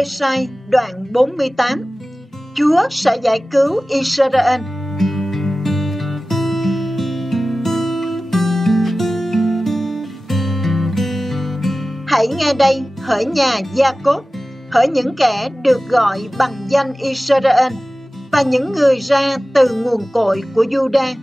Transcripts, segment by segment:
Esai đoạn 48 Chúa sẽ giải cứu Israel. Hãy nghe đây, hỡi nhà Gia-cốp, hỡi những kẻ được gọi bằng danh Israel và những người ra từ nguồn cội của Juda,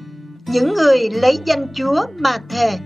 những người lấy danh Chúa mà thề,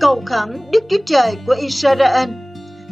cầu khẩn Đức Chúa Trời của Israel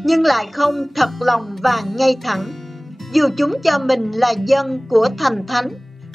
nhưng lại không thật lòng và ngay thẳng. Dù chúng cho mình là dân của thành thánh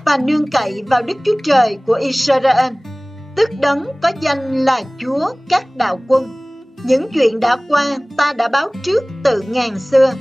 và nương cậy vào Đức Chúa Trời của Israel, tức đấng có danh là Chúa các đạo quân. Những chuyện đã qua ta đã báo trước từ ngàn xưa.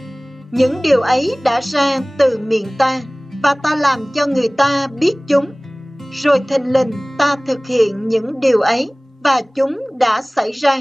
Những điều ấy đã ra từ miệng ta và ta làm cho người ta biết chúng. Rồi thình lình ta thực hiện những điều ấy và chúng đã xảy ra.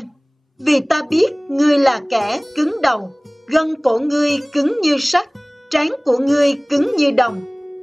Vì ta biết ngươi là kẻ cứng đầu, gân cổ ngươi cứng như sắt, trán của ngươi cứng như đồng.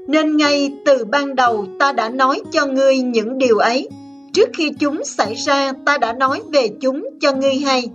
Nên ngay từ ban đầu ta đã nói cho ngươi những điều ấy. Trước khi chúng xảy ra ta đã nói về chúng cho ngươi hay,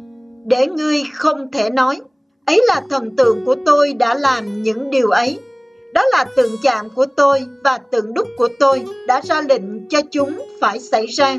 để ngươi không thể nói. Ấy là thần tượng của tôi đã làm những điều ấy. Đó là tượng chạm của tôi và tượng đúc của tôi đã ra lệnh cho chúng phải xảy ra.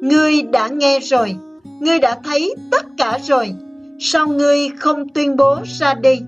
Ngươi đã nghe rồi, ngươi đã thấy tất cả rồi, sao ngươi không tuyên bố ra đi?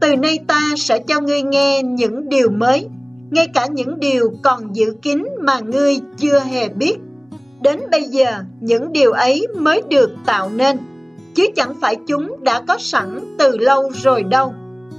Từ nay ta sẽ cho ngươi nghe những điều mới, ngay cả những điều còn giữ kín mà ngươi chưa hề biết. Đến bây giờ, những điều ấy mới được tạo nên, chứ chẳng phải chúng đã có sẵn từ lâu rồi đâu.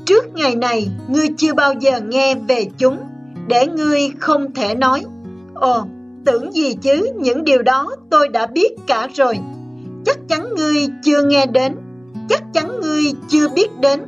Trước ngày này, ngươi chưa bao giờ nghe về chúng, để ngươi không thể nói. Ồ, tưởng gì chứ, những điều đó tôi đã biết cả rồi chắc chắn ngươi chưa nghe đến, chắc chắn ngươi chưa biết đến,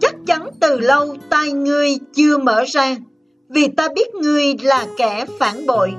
chắc chắn từ lâu tai ngươi chưa mở ra, vì ta biết ngươi là kẻ phản bội,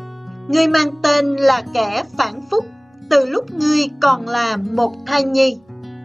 ngươi mang tên là kẻ phản phúc, từ lúc ngươi còn là một thai nhi.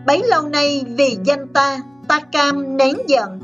Bấy lâu nay vì danh ta, ta cam nén giận,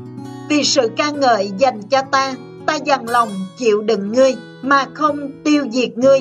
vì sự ca ngợi dành cho ta, ta dằn lòng chịu đựng ngươi, mà không tiêu diệt ngươi.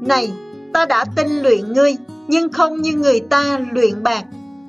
Này, ta đã tinh luyện ngươi, nhưng không như người ta luyện bạc.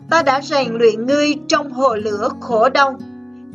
Ta đã rèn luyện ngươi trong hồ lửa khổ đau.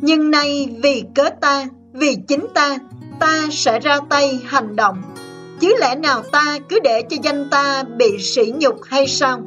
Nhưng nay vì cớ ta, vì chính ta, ta sẽ ra tay hành động. Chứ lẽ nào ta cứ để cho danh ta bị sỉ nhục hay sao?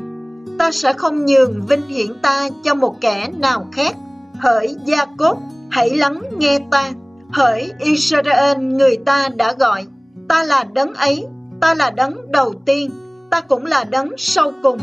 Ta sẽ không nhường vinh hiển ta cho một kẻ nào khác. Hỡi Gia Cốt, hãy lắng nghe ta. Hỡi Israel người ta đã gọi, ta là đấng ấy, ta là đấng đầu tiên, ta cũng là đấng sau cùng.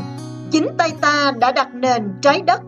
Chính tay ta đã đặt nền trái đất,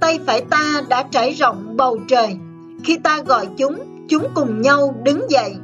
tay phải ta đã trải rộng bầu trời. Khi ta gọi chúng, chúng cùng nhau đứng dậy.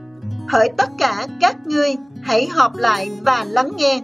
Hỡi tất cả các ngươi, hãy họp lại và lắng nghe.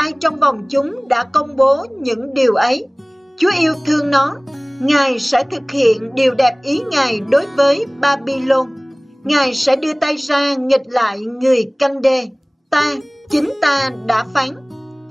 Ai trong vòng chúng đã công bố những điều ấy? Chúa yêu thương nó. Ngài sẽ thực hiện điều đẹp ý Ngài đối với Babylon. Ngài sẽ đưa tay ra nghịch lại người canh đê. Ta, chính ta đã phán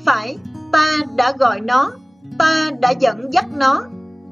phải, ta đã gọi nó, ta đã dẫn dắt nó,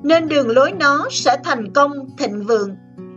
nên đường lối nó sẽ thành công thịnh vượng.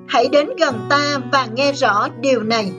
Hãy đến gần ta và nghe rõ điều này.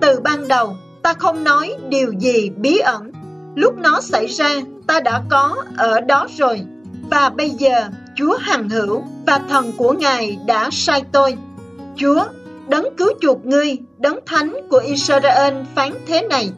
Từ ban đầu, ta không nói điều gì bí ẩn. Lúc nó xảy ra, ta đã có ở đó rồi. Và bây giờ, Chúa hằng hữu và thần của Ngài đã sai tôi. Chúa, đấng cứu chuộc ngươi, đấng thánh của Israel phán thế này.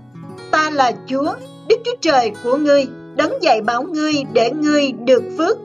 Ta là Chúa, Đức Chúa Trời của ngươi, đấng dạy bảo ngươi để ngươi được phước,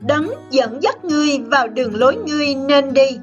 đấng dẫn dắt ngươi vào đường lối ngươi nên đi.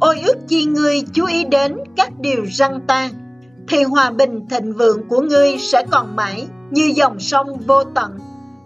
Ôi ước chi ngươi chú ý đến các điều răng ta, thì hòa bình thịnh vượng của ngươi sẽ còn mãi như dòng sông vô tận.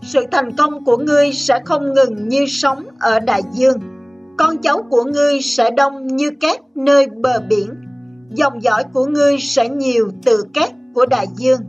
Sự thành công của ngươi sẽ không ngừng như sóng ở đại dương. Con cháu của ngươi sẽ đông như cát nơi bờ biển. Dòng dõi của ngươi sẽ nhiều từ cát của đại dương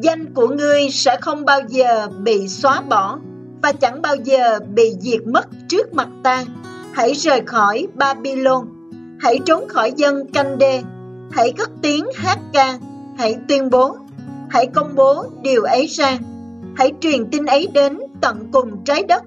danh của ngươi sẽ không bao giờ bị xóa bỏ và chẳng bao giờ bị diệt mất trước mặt ta. Hãy rời khỏi Babylon, hãy trốn khỏi dân canh đê, hãy cất tiếng hát ca, hãy tuyên bố, hãy công bố điều ấy ra, hãy truyền tin ấy đến tận cùng trái đất,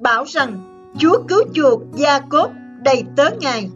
bảo rằng Chúa cứu chuộc Gia Cốp đầy tớ Ngài.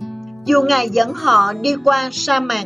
Dù Ngài dẫn họ đi qua sa mạc,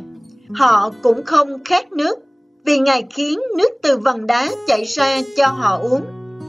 họ cũng không khát nước, vì Ngài khiến nước từ vần đá chảy ra cho họ uống.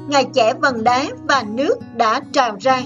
Ngài chẻ vần đá và nước đã trào ra.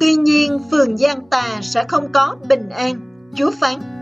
Tuy nhiên, phường gian tà sẽ không có bình an, Chúa phán.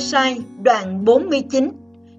Ê-sai đoạn 49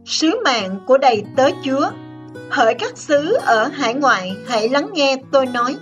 Sứ mạng của đầy tớ Chúa. Hỡi các xứ ở hải ngoại, hãy lắng nghe tôi nói.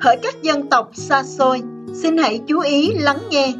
Hỡi các dân tộc xa xôi, xin hãy chú ý lắng nghe.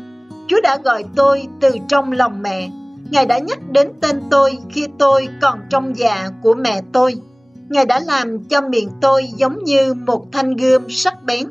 Chúa đã gọi tôi từ trong lòng mẹ. Ngài đã nhắc đến tên tôi khi tôi còn trong dạ của mẹ tôi. Ngài đã làm cho miệng tôi giống như một thanh gươm sắc bén.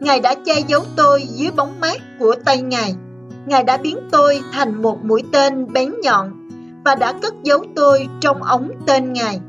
Ngài đã che giấu tôi dưới bóng mát của tay Ngài. Ngài đã biến tôi thành một mũi tên bén nhọn và đã cất giấu tôi trong ống tên Ngài.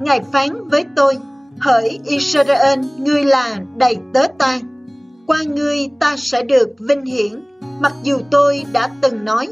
Ngài phán với tôi, hỡi Israel, ngươi là đầy tớ ta. Qua ngươi ta sẽ được vinh hiển, mặc dù tôi đã từng nói,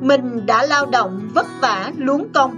mình đã lao động vất vả luống công,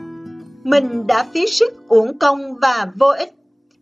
mình đã phí sức uổng công và vô ích,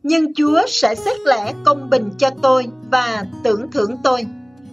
nhưng Chúa sẽ xét lẽ công bình cho tôi và tưởng thưởng tôi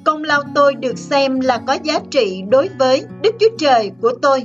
công lao tôi được xem là có giá trị đối với Đức Chúa Trời của tôi.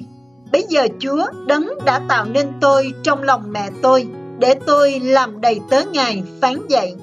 Bây giờ Chúa đấng đã tạo nên tôi trong lòng mẹ tôi, để tôi làm đầy tớ Ngài phán dạy.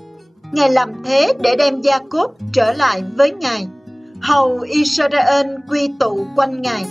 Ngài làm thế để đem Gia cốt trở lại với Ngài. Hầu Israel quy tụ quanh Ngài.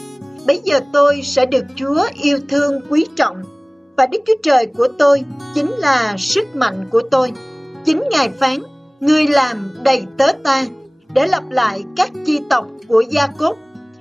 Bây giờ tôi sẽ được Chúa yêu thương quý trọng. Và Đức Chúa Trời của tôi chính là sức mạnh của tôi. Chính Ngài phán, Ngươi làm đầy tớ ta để lập lại các chi tộc của Gia Cốt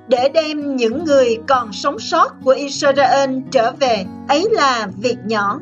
để đem những người còn sống sót của Israel trở về, ấy là việc nhỏ.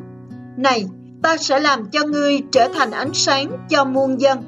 Này, ta sẽ làm cho ngươi trở thành ánh sáng cho muôn dân,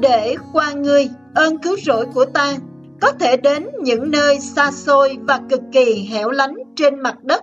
để qua ngươi ơn cứu rỗi của ta có thể đến những nơi xa xôi và cực kỳ hẻo lánh trên mặt đất.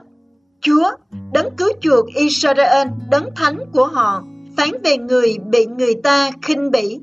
Chúa, đấng cứu chuộc Israel, đấng thánh của họ, phán về người bị người ta khinh bỉ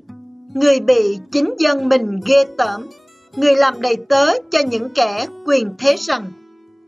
Người bị chính dân mình ghê tởm, người làm đầy tớ cho những kẻ quyền thế rằng,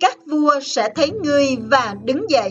các vua sẽ thấy ngươi và đứng dậy.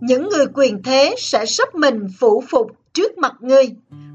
Những người quyền thế sẽ sắp mình phủ phục trước mặt ngươi,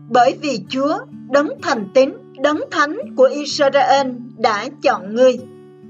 bởi vì Chúa, đấng thành tín, đấng thánh của Israel đã chọn ngươi.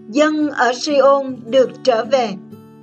Dân ở Sion được trở về.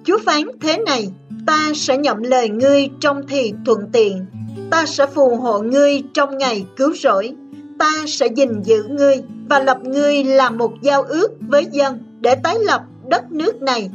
Chúa phán thế này, ta sẽ nhậm lời ngươi trong thì thuận tiện, ta sẽ phù hộ ngươi trong ngày cứu rỗi ta sẽ gìn giữ ngươi và lập ngươi làm một giao ước với dân để tái lập đất nước này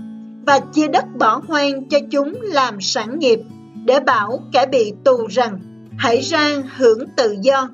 và chia đất bỏ hoang cho chúng làm sản nghiệp để bảo kẻ bị tù rằng, hãy ra hưởng tự do.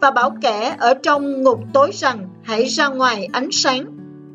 Và bảo kẻ ở trong ngục tối rằng, hãy ra ngoài ánh sáng.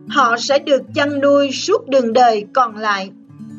Họ sẽ được chăn nuôi suốt đường đời còn lại.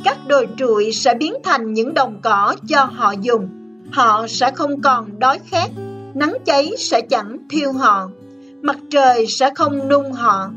Các đồi trụi sẽ biến thành những đồng cỏ cho họ dùng. Họ sẽ không còn đói khát nắng cháy sẽ chẳng thiêu họ, mặt trời sẽ không nung họ,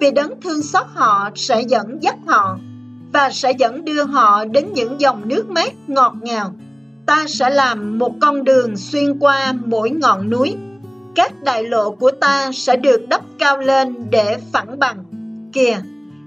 vì đấng thương xót họ sẽ dẫn dắt họ và sẽ dẫn đưa họ đến những dòng nước mát ngọt ngào. Ta sẽ làm một con đường xuyên qua mỗi ngọn núi. Các đại lộ của ta sẽ được đắp cao lên để phẳng bằng. Kìa,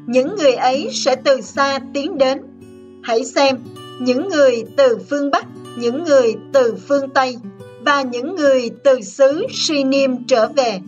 những người ấy sẽ từ xa tiến đến. Hãy xem, những người từ phương Bắc, những người từ phương Tây, và những người từ xứ suy niêm trở về.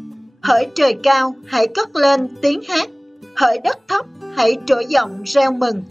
Hỡi trời cao, hãy cất lên tiếng hát. Hỡi đất thấp, hãy trỗi giọng reo mừng.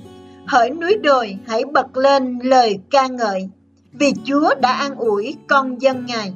Hỡi núi đồi, hãy bật lên lời ca ngợi. Vì Chúa đã an ủi con dân Ngài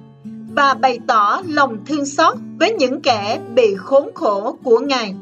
và bày tỏ lòng thương xót với những kẻ bị khốn khổ của Ngài.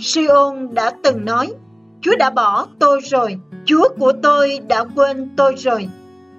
Siôn đã từng nói, Chúa đã bỏ tôi rồi, Chúa của tôi đã quên tôi rồi.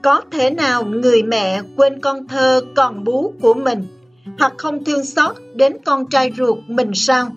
Có thể nào người mẹ quên con thơ còn bú của mình hoặc không thương xót đến con trai ruột mình sao?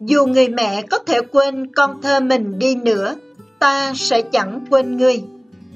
Dù người mẹ có thể quên con thơ mình đi nữa, ta sẽ chẳng quên ngươi.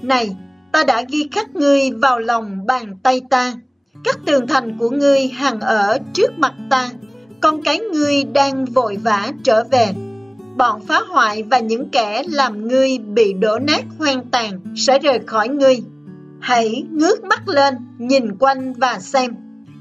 Này, ta đã ghi khắc ngươi vào lòng bàn tay ta. Các tường thành của ngươi hằng ở trước mặt ta. Con cái ngươi đang vội vã trở về. Bọn phá hoại và những kẻ làm ngươi bị đổ nát hoang tàn sẽ rời khỏi ngươi. Hãy ngước mắt lên, nhìn quanh và xem.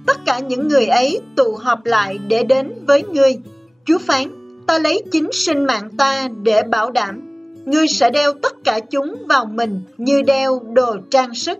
Tất cả những người ấy tụ họp lại để đến với ngươi. Chúa phán, ta lấy chính sinh mạng ta để bảo đảm. Ngươi sẽ đeo tất cả chúng vào mình như đeo đồ trang sức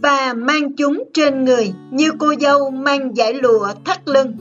và mang chúng trên người như cô dâu mang giải lụa thắt lưng.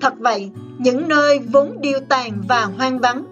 Thật vậy, những nơi vốn điêu tàn và hoang vắng,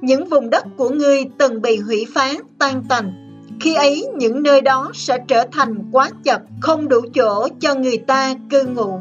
những vùng đất của ngươi từng bị hủy phá, tan tành. Khi ấy, những nơi đó sẽ trở thành quá chật, không đủ chỗ cho người ta cư ngụ.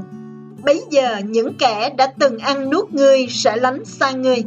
Bấy giờ, những kẻ đã từng ăn nuốt ngươi sẽ lánh xa ngươi.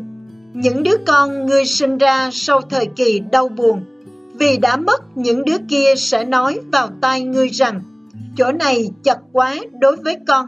Những đứa con ngươi sinh ra sau thời kỳ đau buồn, vì đã mất những đứa kia sẽ nói vào tai ngươi rằng chỗ này chật quá đối với con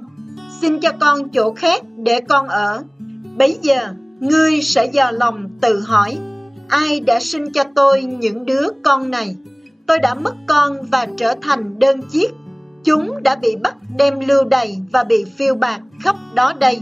xin cho con chỗ khác để con ở bấy giờ ngươi sẽ dò lòng tự hỏi ai đã sinh cho tôi những đứa con này tôi đã mất con và trở thành đơn chiếc. Chúng đã bị bắt đem lưu đày và bị phiêu bạc khắp đó đây.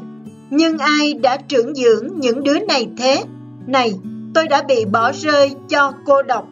Nhưng ai đã trưởng dưỡng những đứa này thế? Này tôi đã bị bỏ rơi cho cô độc.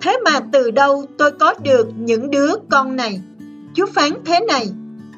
Thế mà từ đâu tôi có được những đứa con này? Chúa phán thế này,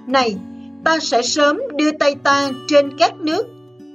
Này, ta sẽ sớm đưa tay ta trên các nước,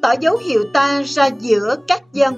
tỏ dấu hiệu ta ra giữa các dân,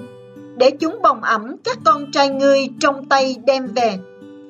để chúng bồng ẩm các con trai ngươi trong tay đem về,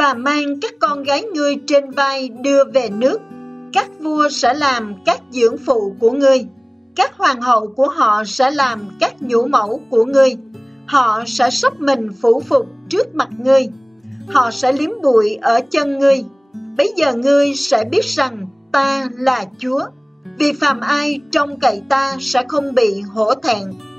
và mang các con gái ngươi trên vai đưa về nước. Các vua sẽ làm các dưỡng phụ của ngươi, các hoàng hậu của họ sẽ làm các nhũ mẫu của ngươi. Họ sẽ sắp mình phủ phục trước mặt ngươi, họ sẽ liếm bụi ở chân ngươi Bây giờ ngươi sẽ biết rằng ta là Chúa, vì phàm ai trong cậy ta sẽ không bị hổ thẹn.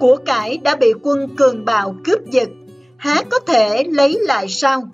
Của cải đã bị quân cường bạo cướp giật, há có thể lấy lại sao?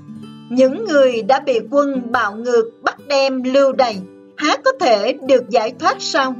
Những người đã bị quân bạo ngược bắt đem lưu đày, há có thể được giải thoát sao?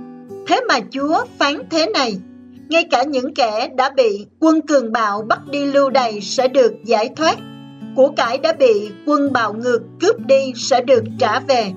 Thế mà Chúa phán thế này, ngay cả những kẻ đã bị quân cường bạo bắt đi lưu đày sẽ được giải thoát của cải đã bị quân bạo ngược cướp đi sẽ được trả về.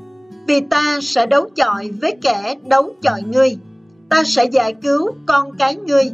Vì ta sẽ đấu chọi với kẻ đấu chọi ngươi. Ta sẽ giải cứu con cái ngươi.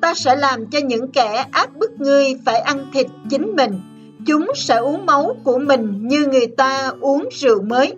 Ta sẽ làm cho những kẻ áp bức ngươi phải ăn thịt chính mình. Chúng sẽ uống máu của mình như người ta uống rượu mới.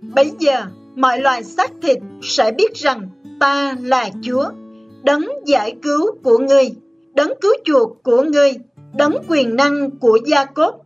Bây giờ, mọi loài xác thịt sẽ biết rằng ta là Chúa, đấng giải cứu của ngươi, đấng cứu chuộc của ngươi, đấng quyền năng của Gia Cốp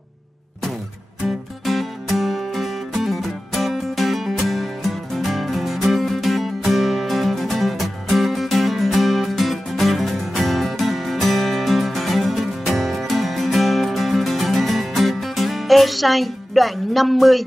sai, đoạn 50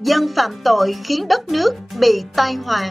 Dân phạm tội khiến đất nước bị tai họa.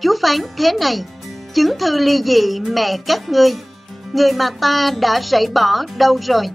Chúa phán thế này, Chứng thư ly dị mẹ các ngươi. Người mà ta đã rảy bỏ đâu rồi?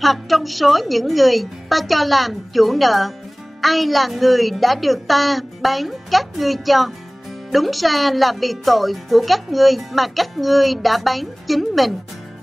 Hoặc trong số những người ta cho làm chủ nợ, Ai là người đã được ta bán các ngươi cho? Đúng ra là vì tội của các ngươi mà các ngươi đã bán chính mình.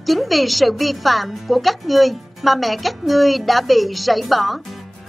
Chính vì sự vi phạm của các ngươi mà mẹ các ngươi đã bị rảy bỏ.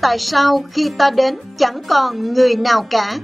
Tại sao khi ta đến chẳng còn người nào cả?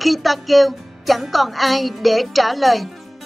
Khi ta kêu chẳng còn ai để trả lời.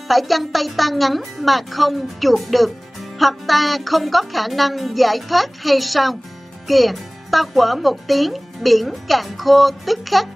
Phải chăng tay ta ngắn mà không chuột được? Hoặc ta không có khả năng giải thoát hay sao? Kìa, ta quở một tiếng, biển cạn khô tức khắc.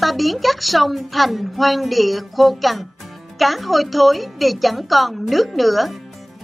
Ta biến các sông thành hoang địa khô cằn. Cá hôi thối vì chẳng còn nước nữa.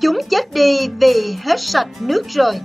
Chúng chết đi vì hết sạch nước rồi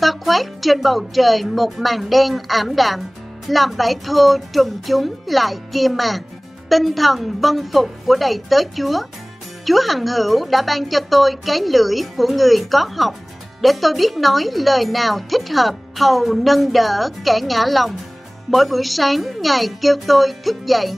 ta khoét trên bầu trời một màn đen ảm đạm, làm vải thô trùng chúng lại kia mà. Tinh thần vân phục của đầy tớ Chúa. Chúa Hằng Hữu đã ban cho tôi cái lưỡi của người có học, để tôi biết nói lời nào thích hợp, hầu nâng đỡ kẻ ngã lòng. Mỗi buổi sáng, Ngài kêu tôi thức dậy.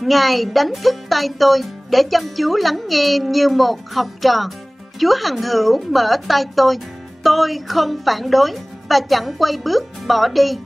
Ngài đánh thức tay tôi để chăm chú lắng nghe như một học trò. Chúa Hằng Hữu mở tay tôi, Tôi không phản đối và chẳng quay bước, bỏ đi.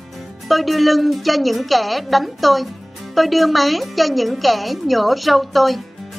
Tôi đưa lưng cho những kẻ đánh tôi. Tôi đưa má cho những kẻ nhổ râu tôi.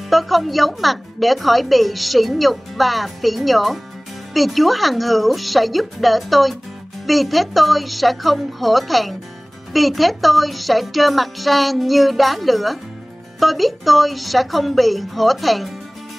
Tôi không giấu mặt để khỏi bị sỉ nhục và phỉ nhổ. Vì Chúa Hằng Hữu sẽ giúp đỡ tôi. Vì thế tôi sẽ không hổ thẹn. Vì thế tôi sẽ trơ mặt ra như đá lửa. Tôi biết tôi sẽ không bị hổ thẹn.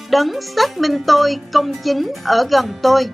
Đấng xác minh tôi công chính ở gần tôi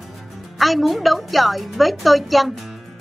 ai muốn đấu chọi với tôi chăng?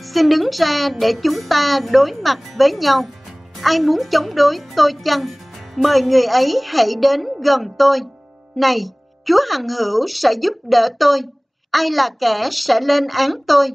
Xin đứng ra để chúng ta đối mặt với nhau. Ai muốn chống đối tôi chăng? Mời người ấy hãy đến gần tôi. Này, Chúa Hằng Hữu sẽ giúp đỡ tôi. ai là kẻ sẽ lên án tôi?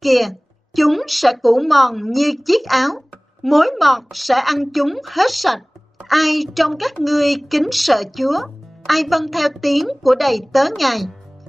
Kìa, chúng sẽ cũ mòn như chiếc áo, mối mọt sẽ ăn chúng hết sạch. Ai trong các ngươi kính sợ Chúa? Ai vâng theo tiếng của đầy tớ Ngài?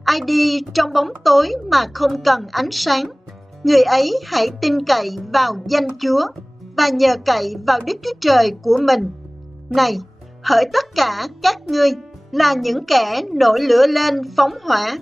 Ai đi trong bóng tối mà không cần ánh sáng? Người ấy hãy tin cậy vào danh Chúa và nhờ cậy vào Đức Chúa Trời của mình. Này, hỡi tất cả các ngươi là những kẻ nổi lửa lên phóng hỏa,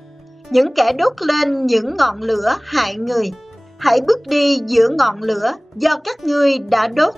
những kẻ đốt lên những ngọn lửa hại người. Hãy bước đi giữa ngọn lửa do các ngươi đã đốt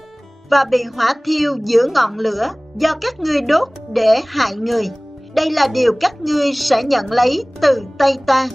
và bị hỏa thiêu giữa ngọn lửa do các ngươi đốt để hại người. Đây là điều các ngươi sẽ nhận lấy từ tay ta.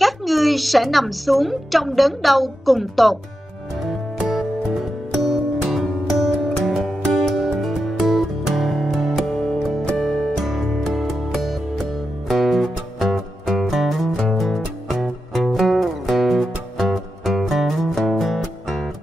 Các ngươi sẽ nằm xuống trong đớn đau cùng tột.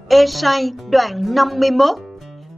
Ê-sai đoạn 51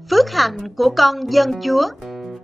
Phước hạnh của con dân Chúa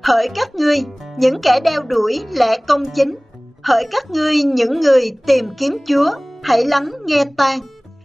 Hỡi các ngươi, những kẻ đeo đuổi lẽ công chính. Hỡi các ngươi, những người tìm kiếm Chúa Hãy lắng nghe ta.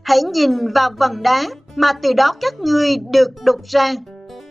Hãy nhìn vào vần đá mà từ đó các ngươi được đục ra.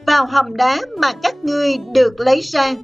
Vào hầm đá mà các ngươi được lấy ra.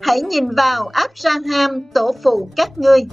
Hãy nhìn vào Abraham tổ phụ các ngươi.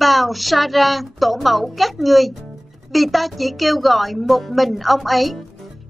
Vào Sarah tổ mẫu các ngươi. Vì ta chỉ kêu gọi một mình ông ấy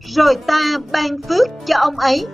rồi ta ban phước cho ông ấy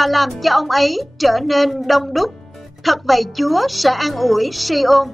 và làm cho ông ấy trở nên đông đúc. Thật vậy Chúa sẽ an ủi Sion,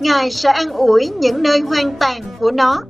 Ngài sẽ an ủi những nơi hoang tàn của nó,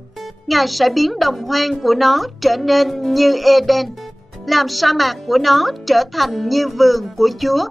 Ngài sẽ biến đồng hoang của nó trở nên như Eden, làm sa mạc của nó trở thành như vườn của Chúa.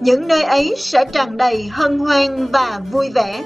Những nơi ấy sẽ tràn đầy hân hoan và vui vẻ,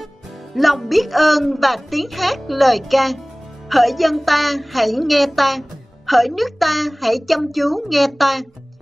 lòng biết ơn và tiếng hát lời ca. Hỡi dân ta, hãy nghe ta, hỡi nước ta hãy chăm chú nghe ta,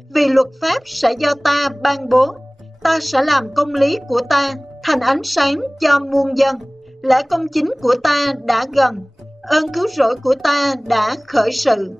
vì luật pháp sẽ do ta ban bố. Ta sẽ làm công lý của ta thành ánh sáng cho muôn dân. Lẽ công chính của ta đã gần, ơn cứu rỗi của ta đã khởi sự.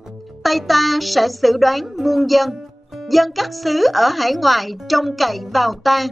Tay ta sẽ xử đoán muôn dân. Dân các xứ ở hải ngoại trông cậy vào ta.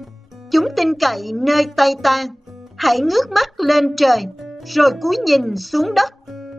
Chúng tin cậy nơi tay ta. Hãy ngước mắt lên trời, rồi cúi nhìn xuống đất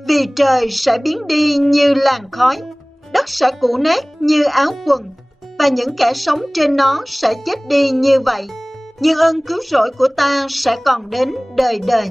vì trời sẽ biến đi như làn khói, đất sẽ cũ nát như áo quần, và những kẻ sống trên nó sẽ chết đi như vậy. Nhưng ơn cứu rỗi của ta sẽ còn đến đời đời.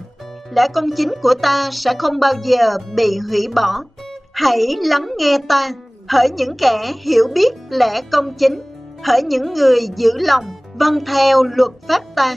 Lẽ công chính của ta sẽ không bao giờ bị hủy bỏ. Hãy lắng nghe ta, hỡi những kẻ hiểu biết lẽ công chính, hỡi những người giữ lòng, vâng theo luật pháp ta.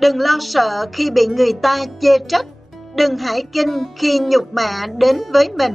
Đừng lo sợ khi bị người ta chê trách đừng hãi kinh khi nhục mạ đến với mình,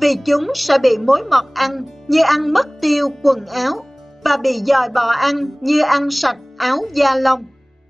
vì chúng sẽ bị mối mọt ăn như ăn mất tiêu quần áo, và bị dòi bò ăn như ăn sạch áo da lông.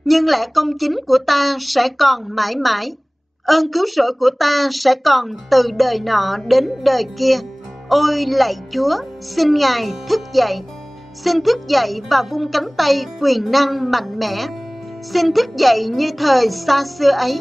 Nhưng lẽ công chính của ta sẽ còn mãi mãi, ơn cứu rỗi của ta sẽ còn từ đời nọ đến đời kia. Ôi lạy Chúa, xin Ngài thức dậy, xin thức dậy và vung cánh tay quyền năng mạnh mẽ. Xin thức dậy như thời xa xưa ấy,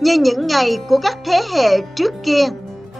như những ngày của các thế hệ trước kia.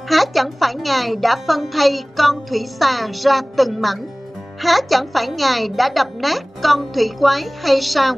Há chẳng phải Ngài đã phân thay con thủy xà ra từng mảnh? Há chẳng phải Ngài đã đập nát con thủy quái hay sao?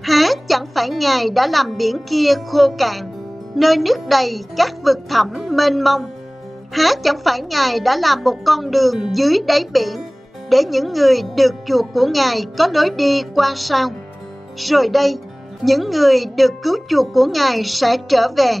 Há chẳng phải Ngài đã làm biển kia khô cạn, nơi nước đầy các vực thẳm mênh mông? Há chẳng phải Ngài đã làm một con đường dưới đáy biển, để những người được chuộc của Ngài có lối đi qua sao? Rồi đây, những người được cứu chuộc của Ngài sẽ trở về.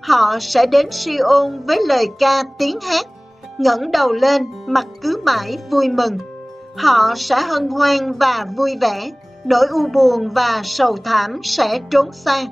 Họ sẽ đến Siôn với lời ca tiếng hát, ngẩng đầu lên, mặt cứ mãi vui mừng. Họ sẽ hân hoan và vui vẻ, nỗi u buồn và sầu thảm sẽ trốn xa.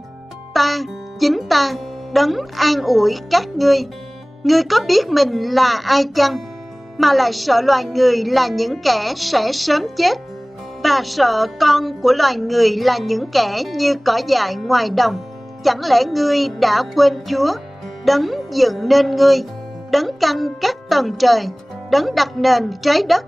Ta, chính ta, đấng an ủi các ngươi. Ngươi có biết mình là ai chăng? Mà lại sợ loài người là những kẻ sẽ sớm chết và sợ con của loài người là những kẻ như cỏ dại ngoài đồng. Chẳng lẽ ngươi đã quên Chúa, đấng dựng nên ngươi, đấng căng các tầng trời, đấng đặt nền trái đất,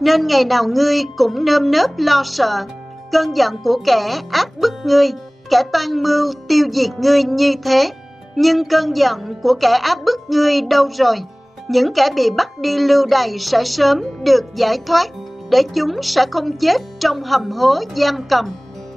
nên ngày nào ngươi cũng nơm nớp lo sợ, cơn giận của kẻ áp bức ngươi, kẻ toan mưu tiêu diệt ngươi như thế. Nhưng cơn giận của kẻ áp bức ngươi đâu rồi? Những kẻ bị bắt đi lưu đày sẽ sớm được giải thoát để chúng sẽ không chết trong hầm hố giam cầm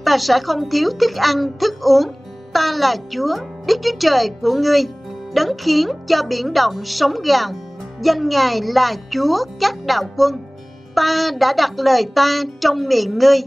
và sẽ không thiếu thức ăn, thức uống. Ta là Chúa, Đức Chúa Trời của ngươi. đấng khiến cho biển động sóng gào. Danh Ngài là Chúa các đạo quân. Ta đã đặt lời ta trong miệng ngươi,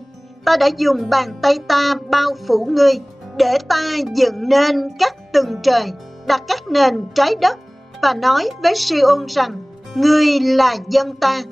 ta đã dùng bàn tay ta bao phủ ngươi, để ta dựng nên các tầng trời, đặt các nền trái đất và nói với Siôn rằng, ngươi là dân ta.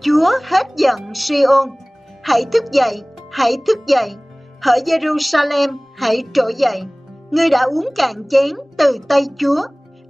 Chúa hết giận Siôn, hãy thức dậy, hãy thức dậy, hỡi Jerusalem, hãy trỗi dậy. Ngươi đã uống cạn chén từ tay Chúa,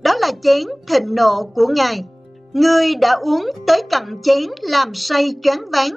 đó là chén thịnh nộ của Ngài. Ngươi đã uống tới cặn chén làm say choáng váng.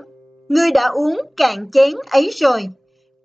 Ngươi đã uống cạn chén ấy rồi.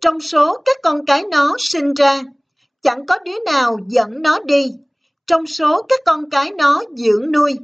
Trong số các con cái nó sinh ra, chẳng có đứa nào dẫn nó đi. Trong số các con cái nó dưỡng nuôi,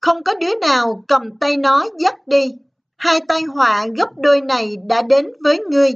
không có đứa nào cầm tay nó dắt đi. Hai tai họa gấp đôi này đã đến với ngươi,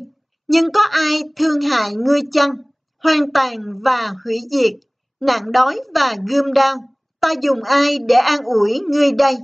nhưng có ai thương hại ngươi chăng? Hoang tàn và hủy diệt, nạn đói và gươm đao. Ta dùng ai để an ủi ngươi đây?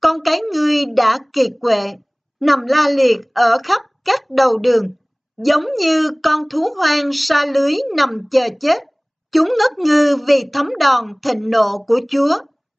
Con cái ngươi đã kiệt quệ, nằm la liệt ở khắp các đầu đường, giống như con thú hoang xa lưới nằm chờ chết. Chúng ngất ngư vì thấm đòn thịnh nộ của Chúa,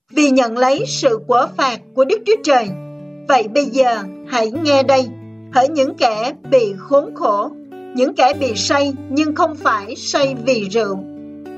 vì nhận lấy sự quả phạt của Đức Chúa Trời. Vậy bây giờ hãy nghe đây, hỡi những kẻ bị khốn khổ, những kẻ bị say nhưng không phải say vì rượu.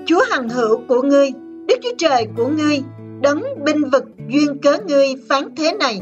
Chúa hằng hữu của ngươi, Đức Chúa Trời của ngươi, đấng binh vực duyên cớ ngươi phán thế này.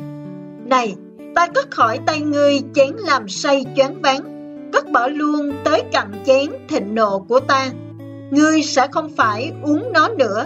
Này, ta cất khỏi tay ngươi chén làm say choáng váng, cất bỏ luôn tới cặn chén thịnh nộ của ta. Ngươi sẽ không phải uống nó nữa,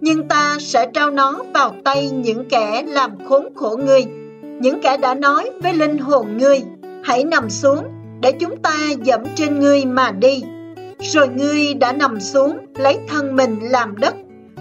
nhưng ta sẽ trao nó vào tay những kẻ làm khốn khổ ngươi, những kẻ đã nói với linh hồn ngươi, hãy nằm xuống để chúng ta dẫm trên ngươi mà đi. Rồi ngươi đã nằm xuống lấy thân mình làm đất,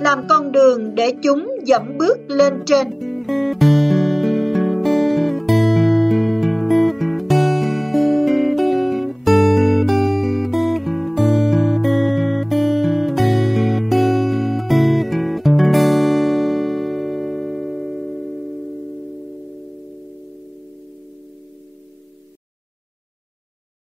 làm con đường để chúng dẫm bước lên trên.